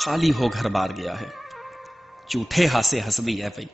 ਖਾਲੀ ਹੋ ਘਰ ਬਾਰ ਗਿਆ ਹੈ ਝੂਠੇ ਹਾਸੇ ਹੱਸਦੀ ਹੈ ਪਈ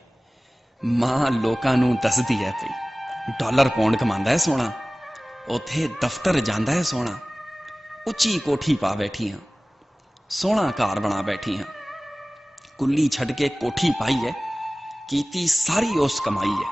ਮਾਂ ਲੋਕਾਂ ਨੂੰ ਦੱਸਦੀ ਹੈ ਪਈ ਡਾਲਰ ਪੌਂਡ ਕਮਾਉਂਦਾ ਹੈ ਸੋਨਾ ਉਥੇ ਦਫ਼ਤਰ ਜਾਂਦਾ ਹੈ ਸੋਨਾ ਉੱਚੀ ਕੋਠੀ ਪਾ ਬੈਠੀ ਹਾਂ ਸੋਹਣਾ ਘਰ ਬਣਾ ਬੈਠੀ ਹਾਂ ਕੁੱਲੀ ਛੱਡ ਕੇ ਕੋਠੀ ਪਾਈ ਹੈ ਕੀਤੀ ਸਾਰੀ ਉਸ ਕਮਾਈ ਹੈ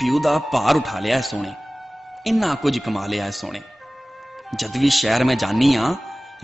ਪਿਓ ਦਾ ਭਾਰ ਉਠਾ ਲਿਆ ਸੋਹਣੇ ਇੰਨਾ ਕੁਝ ਕਮਾ ਲਿਆ ਸੋਹਣੇ ਜਦ ਵੀ ਸ਼ਹਿਰ ਮੈਂ ਜਾਨੀ ਆ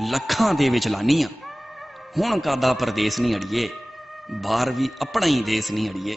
ਲੱਖਾਂ ਦੇ ਵਿੱਚ ਲਾਨੀ ਆ ਹੁਣ ਕਾਦਾ ਪਰਦੇਸ ਨਹੀਂ ਅੜੀਏ, ਬਾਹਰ ਵੀ ਆਪਣਾ ਹੀ ਦੇਸ ਨਹੀਂ ਅੜੀਏ।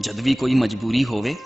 ਜਦ ਵੀ ਕੋਈ ਮਜਬੂਰੀ ਹੋਵੇ,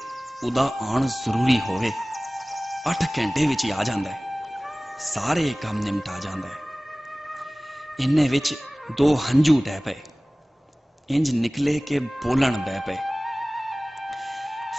ਉਹਦਾ ਆਉਣ ਜ਼ਰੂਰੀ ਹੋਵੇ। 8 ਘੰਟੇ ਵਿੱਚ ਹੀ ਆ ਜਾਂਦਾ ਹੈ। ਸਾਰੇ ਕੰਮ ਨਿਮਟਾ ਜਾਂਦਾ ਹੈ। ਇੰਨੇ ਵਿੱਚ ਦੋ ਹੰਝੂ ਡੈ ਪਏ। ਇੰਜ ਨਿਕਲੇ ਕਿ ਬੋਲਣ ਬਹਿ ਪਏ।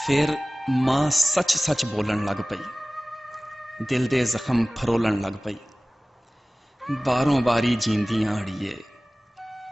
ਫਿਰ ਮਾਂ ਸੱਚ-ਸੱਚ ਬੋਲਣ ਲੱਗ ਪਈ। ਦਿਲ ਦੇ ਜ਼ਖਮ ਫਰੋਲਣ ਲੱਗ ਪਈ। ਬਾਰੋਂ ਬਾਰੀ ਜੀਂਦੀਆਂ ਅੜੀਏ।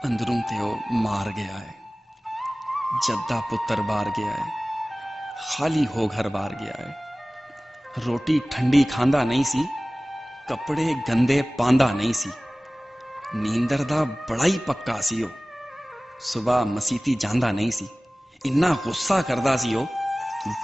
ਅੰਦਰੋਂ ਤੇ ਉਹ ਮਾਰ ਗਿਆ ਹੈ। ਜੱਦਾ ਪੁੱਤਰ ਬਾਰ ਗਿਆ ਹੈ, ਖਾਲੀ ਹੋ ਘਰ ਬਾਰ ਗਿਆ ਹੈ। ਰੋਟੀ ਠੰਡੀ ਖਾਂਦਾ ਨਹੀਂ ਸੀ, ਕੱਪੜੇ ਗੰਦੇ ਪਾਉਂਦਾ ਨਹੀਂ ਸੀ। ਨੀਂਦਰ ਦਾ ਬੜਾ ਹੀ ਪੱਕਾ ਸੀ ਉਹ। ਸਵੇਰ ਮਸੀਤੀ ਜਾਂਦਾ ਨਹੀਂ ਸੀ। ਇੰਨਾ ਗੁੱਸਾ ਕਰਦਾ ਸੀ ਉਹ,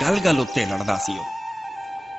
ਗਲ-ਗਲ ਉੱਤੇ ਲੜਦਾ ਸੀ ਉਹ।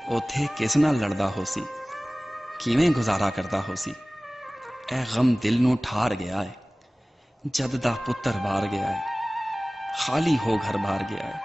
ਉਥੇ ਕਿਸ ਨਾਲ ਲੜਦਾ ਹੋ ਸੀ? ਕਿਵੇਂ ਗੁਜ਼ਾਰਾ ਕਰਦਾ ਹੋ ਸੀ? ਇਹ ਗਮ ਦਿਲ ਨੂੰ ਠਾਰ ਗਿਆ ਹੈ। ਜਦ ਦਾ ਪੁੱਤਰ ਬਾਹਰ ਗਿਆ ਹੈ, ਖਾਲੀ ਹੋ ਘਰ ਬਾਹਰ ਗਿਆ ਹੈ।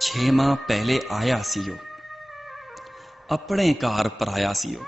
6 ਮਾਹ ਪਹਿਲੇ ਆਇਆ ਸੀ ਉਹ, ਆਪਣੇ ਘਰ ਪਰ ਆਇਆ ਸੀ ਉਹ।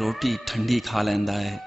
ਰੋਟੀ ਠੰਡੀ ਖਾ ਲੈਂਦਾ ਹੈ,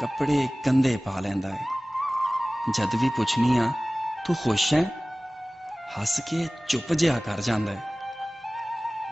ਕੱਪੜੇ ਕੰਦੇ ਪਾ ਲੈਂਦਾ ਹੈ। ਜਦ ਵੀ ਪੁੱਛਨੀ ਆ, ਤੂੰ ਖੁਸ਼ ਹੈ? ਹੱਸ ਕੇ ਚੁੱਪ ਜਿਹਾ ਕਰ ਜਾਂਦਾ ਹੈ।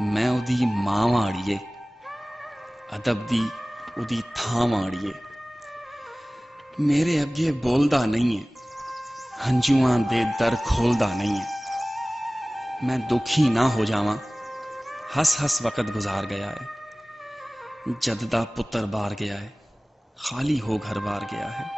ਮੈਂ ਉਹਦੀ ਮਾਂ ਵਾੜੀਏ ਅਦਬ ਦੀ ਉਹਦੀ ਥਾਂ ਵਾੜੀਏ ਮੇਰੇ ਅੱਗੇ ਬੋਲਦਾ ਨਹੀਂ ਹੈ। ਹੰਝੂਆਂ ਦੇ ਦਰ ਖੋਲਦਾ ਨਹੀਂ ਹੈ। ਮੈਂ ਦੁਖੀ ਨਾ ਹੋ ਜਾਵਾਂ। ਹੱਸ ਹੱਸ ਵਕਤ ਗੁਜ਼ਾਰ ਗਿਆ ਹੈ। ਜਦ ਦਾ ਪੁੱਤਰ ਬਾਹਰ ਗਿਆ ਹੈ, ਖਾਲੀ ਹੋ ਘਰ ਬਾਹਰ ਗਿਆ ਹੈ।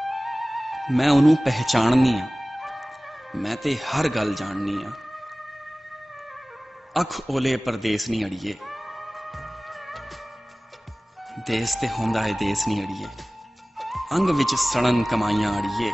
ਮੈਂ ਉਹਨੂੰ ਪਹਿਚਾਣਨੀ ਆ ਮੈਂ ਤੇ ਹਰ ਗੱਲ ਜਾਣਨੀ ਆ ਅੱਖ ਓਲੇ ਪਰਦੇਸ ਨਹੀਂ ਅੜੀਏ। ਦੇਸ ਤੇ ਹੁੰਦਾ ਹੈ, ਦੇਸ ਨਹੀਂ ਅੜੀਏ। ਅੰਗ ਵਿੱਚ ਸੜਨ ਕਮਾਈਆਂ ਅੜੀਏ,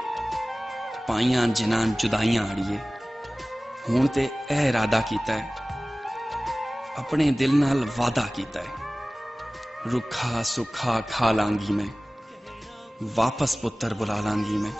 ਪਾਈਆਂ ਜਿਨ੍ਹਾਂ ਜੁਦਾਈਆਂ ਅੜੀਏ। ਹੁਣ ਤੇ ਇਹ ਇਰਾਦਾ ਕੀਤਾ ਹੈ, ਆਪਣੇ ਦਿਲ ਨਾਲ ਵਾਦਾ ਕੀਤਾ ਹੈ, ਰੁੱਖਾ ਸੁੱਖਾ ਖਾ ਲਾਂਗੀ ਮੈਂ, ਵਾਪਸ ਪੁੱਤਰ ਬੁਲਾ ਲਾਂਗੀ ਮੈਂ,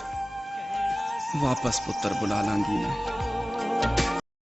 ਵਾਪਸ ਪੁੱਤਰ ਬੁਲਾ ਲਾਂਗੀ ਮੈਂ।